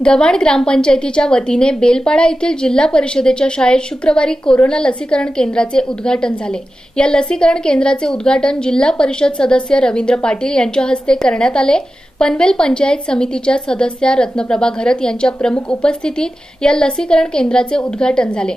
गव्हाण ग्रामपंचायतीच्या वतीने बेलपाडा येथील जिल्हा परिषदेच्या शाळेत शुक्रवारी कोरोना लसीकरण केंद्राचे उद्घाटन झाले. या लसीकरण केंद्राचे उद्घाटन जिल्हा परिषद सदस्य रवींद्र पाटील यांच्या हस्ते करण्यात आले. पनवेल पंचायत समितीच्या सदस्या रत्नप्रभा घरत यांच्या प्रमुख उपस्थितीत या लसीकरण केंद्राचे उद्घाटन झाले.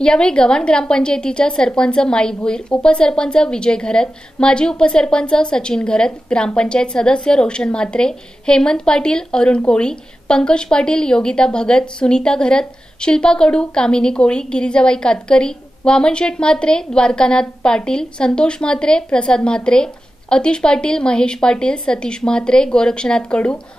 यावेळी गव्हाण ग्रामपंचायतीच्या सरपंच माई भोईर उपसरपंच विजय घरत माजी उपसरपंच सचिन घरत ग्रामपंचायत सदस्य रोशन म्हात्रे हेमंत पाटील अरुण कोळी पंकज पाटील योगिता भगत सुनीता घरत शिल्पा कडू कामिनी कोळी गिरिजाबाई कातकरी वामनशेठ म्हात्रे द्वारकानाथ पाटील संतोष म्हात्रे प्रसाद म्हात्रे अतिश पाटील महेश पाटील सतीश म्हात्रे गोरक्षनाथ कडू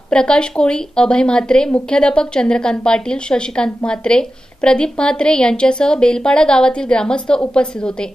प्रकाश कोळी अभय म्हात्रे मुख्याध्यापक चंद्रकांत पाटील शशिकांत म्हात्रे प्रदीप म्हात्रे यांच्यासह बेलपाडा गावातील ग्रामस्थ उपस्थित होते.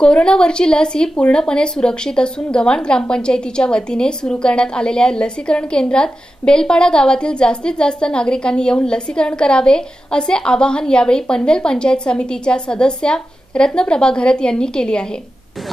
कोरोनावरची लस ही पूर्णपणे सुरक्षित असून गव्हाण ग्रामपंचायतीच्या वतीने सुरू करण्यात आलेल्या लसीकरण केंद्रात बेलपाडा गावातील जास्तीत जास्त नागरिकांनी येऊन लसीकरण करावे असे आवाहन यावेळी पनवेल पंचायत समितीच्या सदस्या रत्नप्रभा घरत यांनी केली आहे.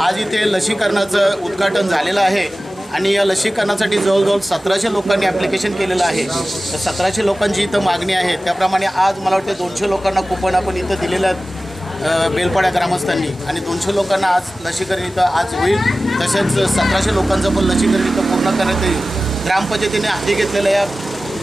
आज इथे लसीकरणाचं उद्घाटन झालेलं आहे आणि या लसीकरणासाठी जवळजवळ सतराशे लोकांनी ॲप्लिकेशन केलेलं आहे. तर सतराशे लोकांची इथं मागणी आहे. त्याप्रमाणे आज मला वाटते दोनशे लोकांना कुपन आपण इथं दिलेलं आहेत बेलपाड्या ग्रामस्थांनी. आणि दोनशे लोकांना आज लसीकरण इथं आज होईल. तसेच सतराशे लोकांचं पण लसीकरण इथं पूर्ण करण्यात येईल. ग्रामपंचायतीने हाती घेतलेल्या या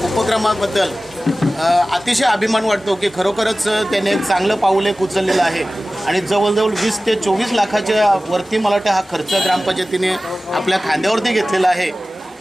उपक्रमाबद्दल अतिशय अभिमान वाटतो की खरोखरच त्याने एक चांगलं पाऊल एक उचललेलं आहे. आणि जवळजवळ वीस ते चोवीस लाखाच्या वरती मला वाटतं हा खर्च ग्रामपंचायतीने आपल्या खांद्यावरती घेतलेला आहे.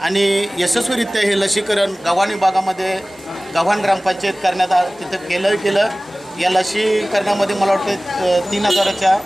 आणि यशस्वीरित्या हे लसीकरण गव्हाण विभागामध्ये गव्हाण ग्रामपंचायत करण्यात आ तिथं केलं केलं. या लसीकरणामध्ये मला वाटतं तीन हजाराच्या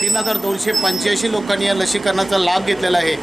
तीन हजार दोनशे पंच्याऐंशी लोकांनी या लसीकरणाचा लाभ घेतलेला आहे.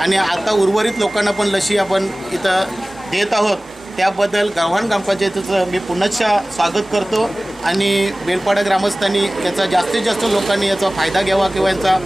आणि आता उर्वरित लोकांना पण लसी आपण इथं देत आहोत. त्याबद्दल गव्हाण ग्रामपंचायतीचं मी पुनश्च स्वागत करतो आणि बेलपाडा ग्रामस्थांनी याचा जास्तीत जास्त लोकांनी याचा फायदा घ्यावा किंवा यांचा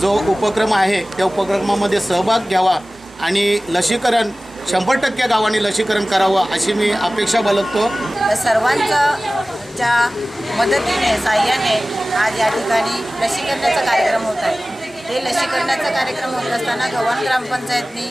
जो उपक्रम आहे त्या उपक्रमामध्ये सहभाग घ्यावा आणि लसीकरण शंभर टक्के गावांनी लसीकरण करावं अशी मी अपेक्षा बाळगतो. सर्वांच्या मदतीने साह्याने आज या ठिकाणी लसीकरणाचा कार्यक्रम होत आहे. हे लसीकरणाचा कार्यक्रम होत असताना गव्हाण ग्रामपंचायतनी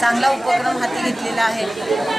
चांगला उपक्रम हाती घेतलेला आहे.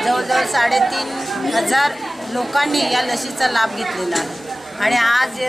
जवळजवळ साडेतीन हजार लोकांनी या लसीचा लाभ घेतलेला आहे. आणि आज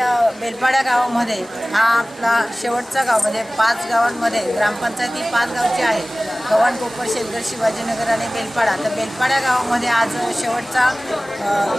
बेलपाड्या गावामध्ये हा आपला शेवटचा गाव म्हणजे पाच गावांमध्ये ग्रामपंचायती पाच गावची आहे. गव्हाण कोपर शेलगर शिवाजीनगर आणि बेलपाडा. तर बेलपाड्या गावामध्ये आज शेवटचा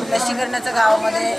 लसीकरणाचा गावामध्ये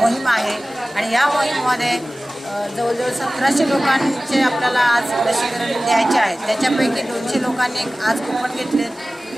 मोहीम आहे. आणि या मोहीममध्ये जवळजवळ सतराशे लोकांचे आपल्याला आज लसीकरण द्यायचे आहे. त्याच्यापैकी दोनशे लोकांनी आज कुपन घेतले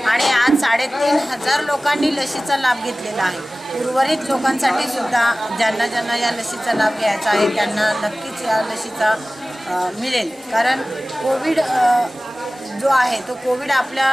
आणि आज साडेतीन हजार लोकांनी लसीचा लाभ घेतलेला आहे. उर्वरित लोकांसाठी सुद्धा ज्यांना ज्यांना या लसीचा लाभ घ्यायचा आहे त्यांना नक्कीच या लसीचा मिळेल. कारण कोविड जो आहे तो कोविड आपल्या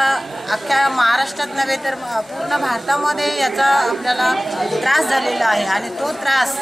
अख्ख्या महाराष्ट्रात नव्हे तर पूर्ण भारतामध्ये याचा आपल्याला त्रास झालेला आहे. आणि तो त्रास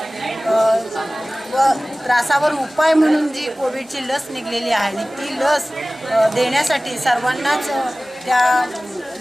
व त्रासावर उपाय म्हणून जी कोविडची लस निघलेली आहे आणि ती लस देण्यासाठी सर्वांनाच त्या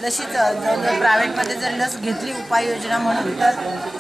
लशीचं जर प्रायव्हेटमध्ये जर लस घेतली उपाययोजना म्हणून तर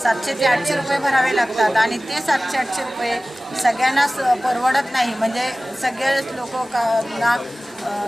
सातशे ते आठशे रुपये भरावे लागतात. आणि ते सातशे आठशे रुपये सगळ्यांनाच परवडत नाही. म्हणजे सगळेच लोक का ना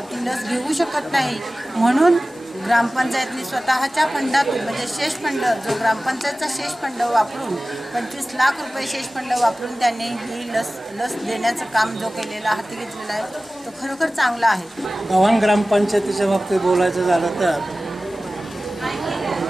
ती लस घेऊ शकत नाही. म्हणून ग्रामपंचायतनी स्वतःच्या फंडातून म्हणजे शेष फंड जो ग्रामपंचायतचा शेष फंड वापरून पंचवीस लाख रुपये शेष फंड वापरून त्यांनी ही लस लस देण्याचं काम जो केलेला हाती घेतलेला आहे तो खरोखर चांगला आहे. गव्हाण ग्रामपंचायतीच्या बाबतीत बोलायचं झालं तर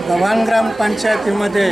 गव्हाण ग्रामपंचायतीमध्ये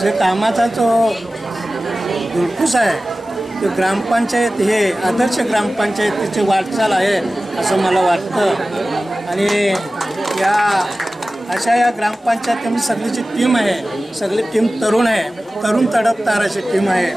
जे कामाचा जो धुडकूस आहे ग्रामपंचायत हे आदर्श ग्रामपंचायतीची वाटचाल आहे असं मला वाटतं. आणि या अशा या ग्रामपंचायतीमध्ये सगळी जी टीम आहे सगळी टीम तरुण आहे तरुण तडपतार अशी टीम आहे.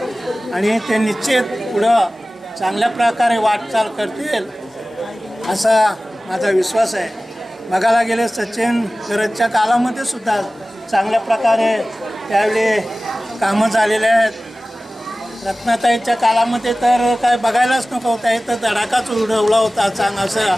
आणि ते निश्चित पुढं चांगल्या प्रकारे वाटचाल करतील असा माझा विश्वास आहे. बघायला गेले सचिन गरजच्या कालामध्ये सुद्धा चांगल्या प्रकारे त्यावेळी कामं झालेले आहेत. रत्नाताईच्या काळामध्ये तर काय बघायलाच नको होता. तर धडाकाच उडवला होता चांग असं.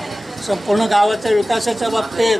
संपूर्ण गावाच्या विकासाच्या बाबतीत.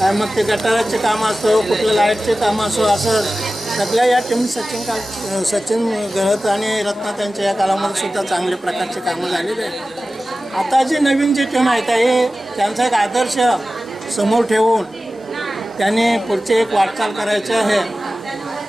काय मग ते गटाराचे काम असो कुठलं लाईटचे काम असो असं सगळ्या या टीम सचिन का सचिन गहत आणि रत्नाताईंच्या या काळामध्ये सुद्धा चांगल्या प्रकारचे कामं झालेले आहेत. आता जी नवीन जी टीम आहेत हे त्यांचा एक आदर्श समोर ठेवून त्यांनी पुढचे एक वाटचाल करायची आहे.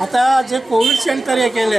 आता जे कोविड सेंटर हे केले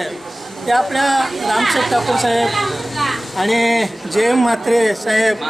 ते आपल्या रामशेठ ठाकूर साहेब आणि जे एम म्हात्रे साहेब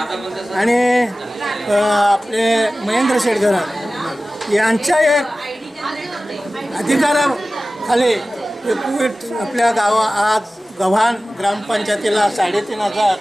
आणि आपले महेंद्र शेटघर यांच्या एक अधिकाराखाली हे आपल्या गावा आज गव्हाण ग्रामपंचायतीला साडेतीन हजार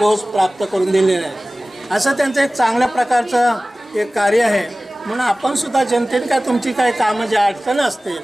डोस प्राप्त करून दिलेले आहे असं त्यांचं एक चांगल्या प्रकारचं एक कार्य आहे. म्हणून आपणसुद्धा जनतेने काय तुमची काय कामं जी अडचण असतील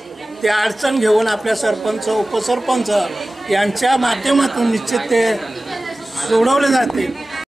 ते अडचण घेऊन आपल्या सरपंच उपसरपंच यांच्या माध्यमातून निश्चित ते सोडवले जातील.